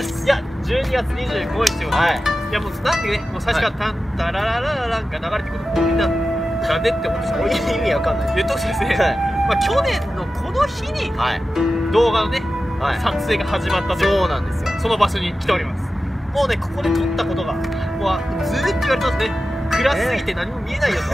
いや12月25日を、はい。いやもうなんでねもう最初からタンタララララランが流れてくるのみんななんでって思ってしまうい意味わかんない言っとくとですね、まあ、去年のこの日にはい動画のね、はい撮影が始まったというそうなんですよその場所に来ておりますもうねここで撮ったことがもうずーっと言われてますね暗すぎて何も見えないよと、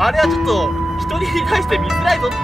あれはちょっと人に対して見づらいぞって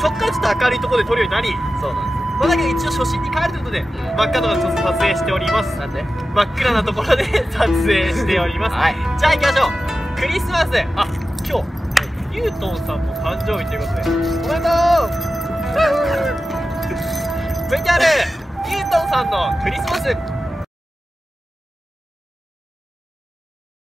そっからちょっと明るいところで撮るようになりそうなんですまあ、だけど一応初心に帰るということで真っ赤なところで撮影しております。すなんで？真っ暗なところで 撮影しております、はい。じゃあ行きましょう。クリスマス。あ今日ゆうとんさんの誕生日ということで。おめでとう。VTR ゆうとんさんのクリスマス。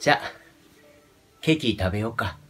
じゃあケーキ食べようか。あ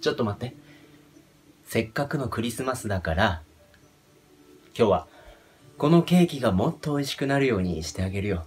ちょっと待って。せっかくのクリスマスだから今日はこのケーキがもっと美味しくなるようにしてあげるよ。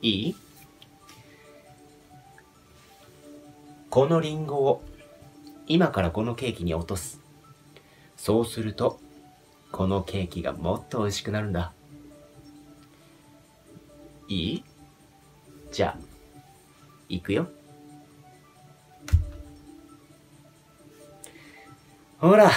いい？このリンゴを今からこのケーキに落とす。そうするとこのケーキがもっと美味しくなるんだ。いい？じゃあ、行くよ。ほら、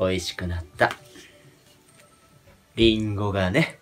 美味しくなった。リンゴがね。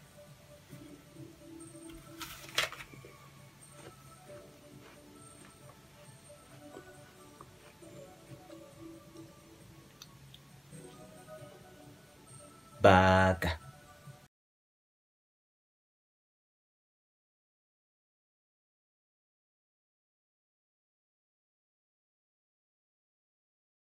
バーカ。